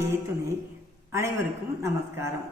ஏ துணை அனைவருக்கும் நமஸ்காரம்.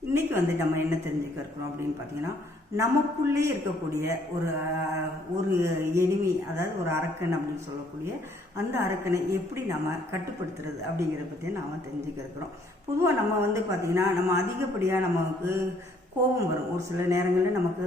இன்னைக்கு வந்து நம்ம என்ன தெரிஞ்சுக்க இருக்கிறோம் அப்படின்னு பார்த்தீங்கன்னா நமக்குள்ளே இருக்கக்கூடிய ஒரு ஒரு எனிமி அதாவது ஒரு அரக்கன் அப்படின்னு சொல்லக்கூடிய அந்த அரக்கனை எப்படி நம்ம கட்டுப்படுத்துறது அப்படிங்கிறத பற்றி நாம் தெரிஞ்சுக்க இருக்கிறோம். பொதுவாக நம்ம வந்து பார்த்திங்கன்னா நம்ம அதிகப்படியாக நமக்கு கோபம் வரும். ஒரு சில நேரங்களில் நமக்கு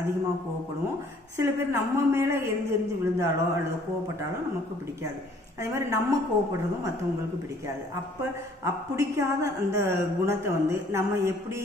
அதிகமாக கோவப்படுவோம். சில பேர் நம்ம மேலே எரிஞ்சு எரிஞ்சு விழுந்தாலோ அல்லது கோவப்பட்டாலோ நமக்கு பிடிக்காது. அதே மாதிரி நம்ம கோவப்படுறதும் மற்றவங்களுக்கு பிடிக்காது. அப்போ அப்பிடிக்காத அந்த குணத்தை வந்து நம்ம எப்படி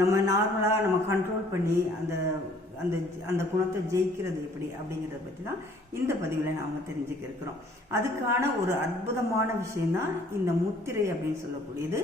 நம்ம நார்மலாக நம்ம கண்ட்ரோல் பண்ணி அந்த அந்த அந்த குணத்தை ஜெயிக்கிறது எப்படி அப்படிங்கிறத பற்றி தான் இந்த பதிவில் நாம் தெரிஞ்சுக்க இருக்கிறோம். அதுக்கான ஒரு அற்புதமான விஷயம்தான் இந்த முத்திரை அப்படின்னு சொல்லக்கூடியது.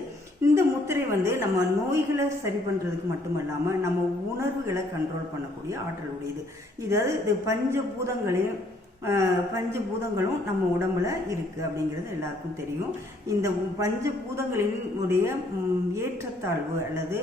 இந்த முத்திரை வந்து நம்ம நோய்களை சரி பண்ணுறதுக்கு மட்டும் இல்லாமல் நம்ம உணர்வுகளை கண்ட்ரோல் பண்ணக்கூடிய ஆற்றல் உடையது இதாவது இது பஞ்சபூதங்களையும் பஞ்சபூதங்களும் நம்ம உடம்புல இருக்கு அப்படிங்கிறது எல்லாருக்கும் தெரியும். இந்த பஞ்சபூதங்களின் உடைய ஏற்றத்தாழ்வு அல்லது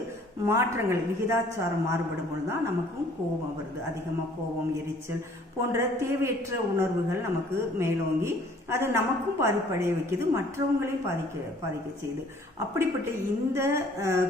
மாற்றங்கள் விகிதாச்சாரம் மாறுபடும் பொழுது தான் நமக்கும் கோபம் வருது. அதிகமாக கோபம் எரிச்சல் போன்ற தேவையற்ற உணர்வுகள் நமக்கு மேலோங்கி அது நமக்கும் பாதிப்படைய வைக்குது மற்றவங்களையும் பாதிக்க பாதிக்க செய்யுது. அப்படிப்பட்ட இந்த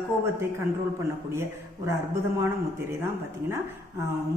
கோபத்தை கண்ட்ரோல் பண்ணக்கூடிய ஒரு அற்புதமான முத்திரை தான் பார்த்தீங்கன்னா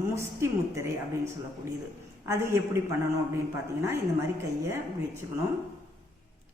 முஷ்டி முத்திரை அப்படின்னு சொல்லக்கூடியது. அது எப்படி பண்ணணும் அப்படின்னு பார்த்தீங்கன்னா இந்த மாதிரி கையை இப்படி வச்சுக்கணும்.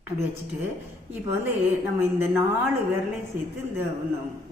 அப்படி வச்சுட்டு இப்போ வந்து நம்ம இந்த நாலு விரலையும் சேர்த்து இந்த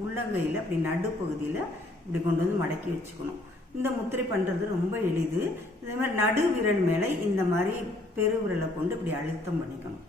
உள்ளங்கையில் அப்படி நடுப்பகுதியில் இப்படி கொண்டு வந்து மடக்கி வச்சுக்கணும். இந்த முத்திரை பண்ணுறது ரொம்ப எளிது. இதே மாதிரி நடு விரல் மேலே இந்த மாதிரி பெருவிரலை கொண்டு இப்படி அழுத்தம் பண்ணிக்கணும்.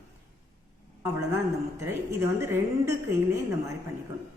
அவ்வளோதான் இந்த முத்திரை. இதை வந்து ரெண்டு கையிலையும் இந்த மாதிரி பண்ணிக்கணும்.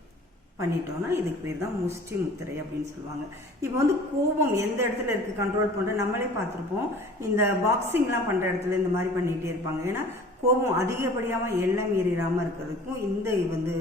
பண்ணிட்டோம்னா இதுக்கு பேர் தான் முஷ்டி முத்திரை அப்படின்னு சொல்லுவாங்க. இப்போ வந்து கோபம் எந்த இடத்துல இருக்குது கண்ட்ரோல் பண்ணுற நம்மளே பார்த்துருப்போம். இந்த பாக்ஸிங்லாம் பண்ணுற இடத்துல இந்த மாதிரி பண்ணிகிட்டே இருப்பாங்க. ஏன்னா கோபம் அதிகப்படியாக எல்லம் ஏறிடாமல் இருக்கிறதுக்கும் இந்த வந்து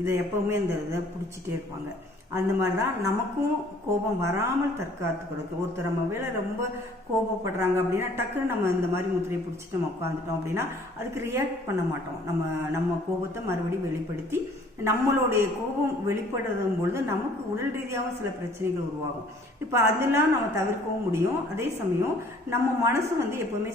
இதை எப்போவுமே இந்த இதை பிடிச்சிட்டே இருப்பாங்க. அந்த மாதிரி தான் நமக்கும் கோபம் வராமல் தற்காத்துக்கிறது ஒருத்தர் நம்ம வேலை ரொம்ப கோபப்படுறாங்க அப்படின்னா டக்குன்னு நம்ம இந்த மாதிரி முத்திரையை பிடிச்சிட்டு நம்ம உட்காந்துட்டோம் அப்படின்னா அதுக்கு ரியாக்ட் பண்ண மாட்டோம். நம்ம நம்ம கோபத்தை மறுபடியும் வெளிப்படுத்தி நம்மளுடைய கோபம் வெளிப்படுறதும் பொழுது நமக்கு உடல் ரீதியாகவும் சில பிரச்சனைகள் உருவாகும். இப்போ அதெல்லாம் நம்ம தவிர்க்கவும் முடியும். அதே சமயம் நம்ம மனசு வந்து எப்போவுமே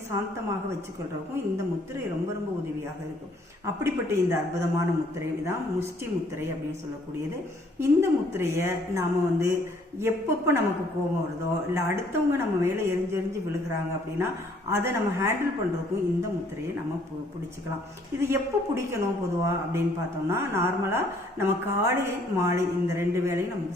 சாந்தமாக வச்சுக்கொள்றதுக்கும் இந்த முத்திரை ரொம்ப ரொம்ப முத்திரையாக இருக்கும். அப்படிப்பட்ட இந்த அற்புதமான முத்திரை தான் முஷ்டி முத்திரை அப்படின்னு சொல்லக்கூடியது. இந்த முத்திரையை நாம் வந்து எப்பப்போ நமக்கு கோபம் வருதோ இல்லை அடுத்தவங்க நம்ம மேலே எரிஞ்சு எரிஞ்சு விழுகிறாங்க அப்படின்னா அதை நம்ம ஹேண்டில் பண்ணுறதுக்கும் இந்த முத்திரையை நம்ம பு- பிடிச்சிக்கலாம். இது எப்போ பிடிக்கணும் பொதுவாக அப்படின்னு பார்த்தோம்னா நார்மலாக நம்ம காலை மாலை இந்த ரெண்டு வேலையும் நமக்கு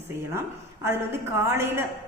செய்யலாம். அதில் வந்து காலையில்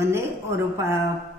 வந்து ஒரு ப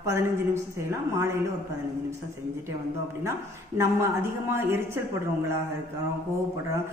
பதினஞ்சு நிமிஷம் செய்யலாம். மாலையில் ஒரு பதினஞ்சு நிமிஷம் செஞ்சுட்டே வந்தோம் அப்படின்னா நம்ம அதிகமாக எரிச்சல் படுறவங்களாக இருக்கிறோம் கோவப்படுறோம்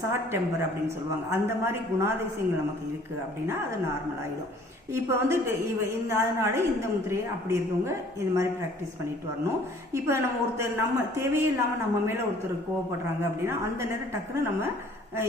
ஷார்ட் டெம்பர் அப்படின்னு சொல்லுவாங்க. அந்த மாதிரி குணாதிசயங்கள் நமக்கு இருக்குது அப்படின்னா அது நார்மலாகிடும் இப்போ வந்து இவ இந்த அதனால இந்த முத்திரையை அப்படி இருக்கவங்க இது மாதிரி ப்ராக்டிஸ் பண்ணிட்டு வரணும். இப்போ நம்ம ஒருத்தர் நம்ம தேவையில்லாமல் நம்ம மேலே ஒருத்தர் கோவப்படுறாங்க அப்படின்னா அந்த நேரம் டக்குன்னு நம்ம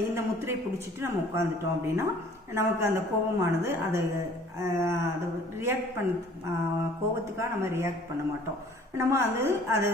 இந்த முத்திரையை பிடிச்சிட்டு நம்ம உட்காந்துட்டோம் அப்படின்னா நமக்கு அந்த கோபமானது அதை அதை ரியாக்ட் பண் கோபத்துக்காக நம்ம ரியாக்ட் பண்ண மாட்டோம். நம்ம அது அதை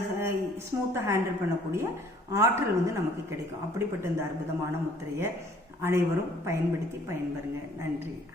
ஸ்மூத்தாக ஹேண்டில் பண்ணக்கூடிய ஆற்றல் வந்து நமக்கு கிடைக்கும். அப்படிப்பட்ட இந்த அற்புதமான முத்திரையை அனைவரும் பயன்படுத்தி பயன்பெறுங்க. நன்றி.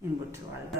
இன்புற்று வாழ்க.